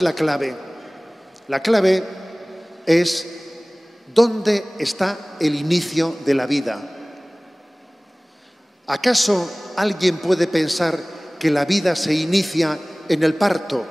la clave? La clave es dónde está el inicio de la vida. ¿Acaso alguien puede pensar que la vida se inicia en el parto?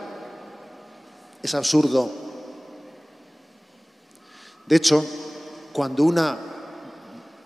Es absurdo. De hecho, cuando una,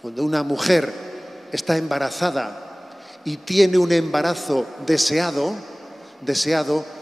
cuando una mujer está embarazada y tiene un embarazo deseado, deseado,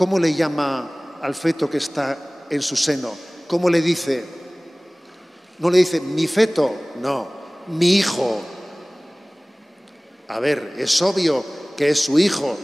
¿cómo le llama al feto que está en su seno? ¿Cómo le dice? No le dice mi feto, no, mi hijo. A ver, es obvio que es su hijo.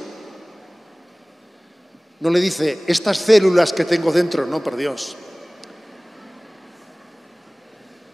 No le dice estas células que tengo dentro, no, por Dios.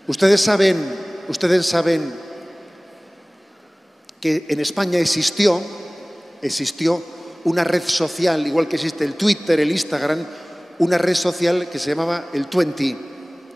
Ustedes saben, ustedes saben que en España existió, existió una red social, igual que existe el Twitter, el Instagram, una red social que se llamaba el 20,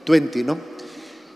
20, ¿no?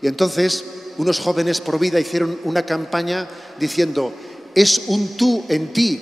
Y entonces unos jóvenes por vida hicieron una campaña diciendo, es un tú en ti.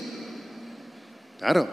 Claro,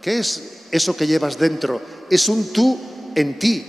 ¿qué es eso que llevas dentro? Es un tú en ti.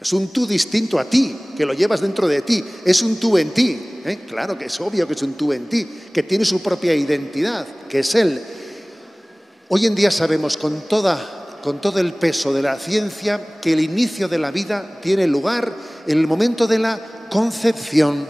Es un tú distinto a ti, que lo llevas dentro de ti. Es un tú en ti. ¿eh? Claro que es obvio que es un tú en ti, que tiene su propia identidad, que es Él. Hoy en día sabemos con, toda, con todo el peso de la ciencia que el inicio de la vida tiene lugar en el momento de la concepción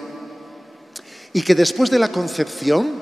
y que después de la concepción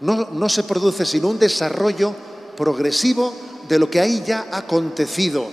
no, no se produce sino un desarrollo progresivo de lo que ahí ya ha acontecido,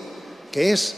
que es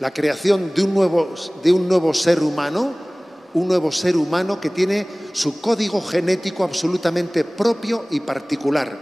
la creación de un nuevo, de un nuevo ser humano, un nuevo ser humano que tiene su código genético absolutamente propio y particular.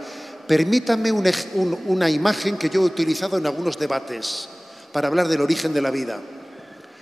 Un, una imagen que yo he utilizado en algunos debates para hablar del origen de la vida.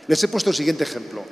Les he puesto el siguiente ejemplo.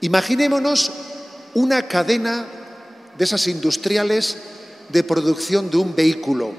Imaginémonos una cadena de esas industriales de producción de un vehículo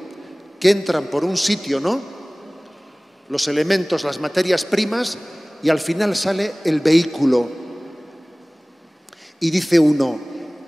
que entran por un sitio, ¿no? Los elementos, las materias primas y al final sale el vehículo. Y dice uno,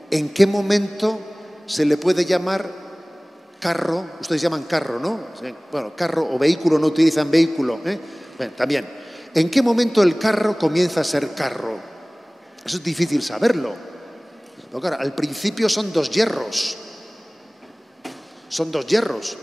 ¿en qué momento se le puede llamar carro? Ustedes llaman carro, ¿no? Bueno, carro o vehículo no utilizan vehículo. ¿eh? Bueno, también. ¿En qué momento el carro comienza a ser carro? Eso es difícil saberlo. Pero claro, al principio son dos hierros. Son dos hierros.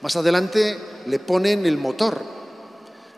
Más adelante le ponen el motor,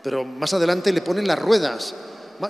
pero más adelante le ponen las ruedas.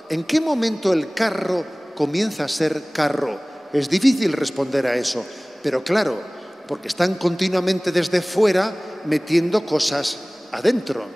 ¿En qué momento el carro comienza a ser carro? Es difícil responder a eso, pero claro, porque están continuamente desde fuera metiendo cosas adentro.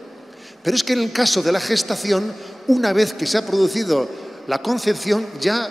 Pero es que en el caso de la gestación, una vez que se ha producido la concepción, ya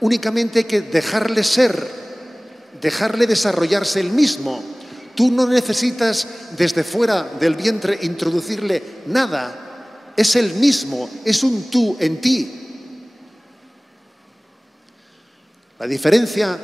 únicamente hay que dejarle ser, dejarle desarrollarse el mismo. Tú no necesitas desde fuera del vientre introducirle nada, es el mismo, es un tú en ti. La diferencia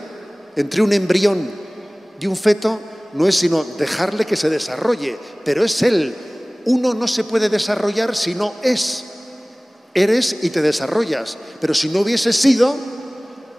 entre un embrión y un feto no es sino dejarle que se desarrolle, pero es él. Uno no se puede desarrollar si no es. Eres y te desarrollas, pero si no hubieses sido,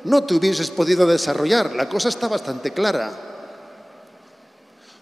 no te hubieses podido desarrollar. La cosa está bastante clara.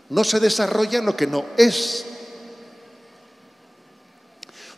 No se desarrolla lo que no es.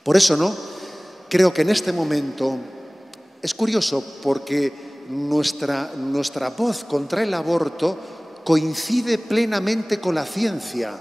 Por eso, ¿no? Creo que en este momento es curioso porque nuestra, nuestra voz contra el aborto coincide plenamente con la ciencia.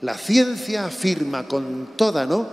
La ciencia afirma con toda, ¿no?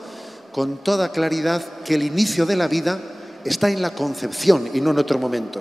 Con toda claridad que el inicio de la vida está en la concepción y no en otro momento.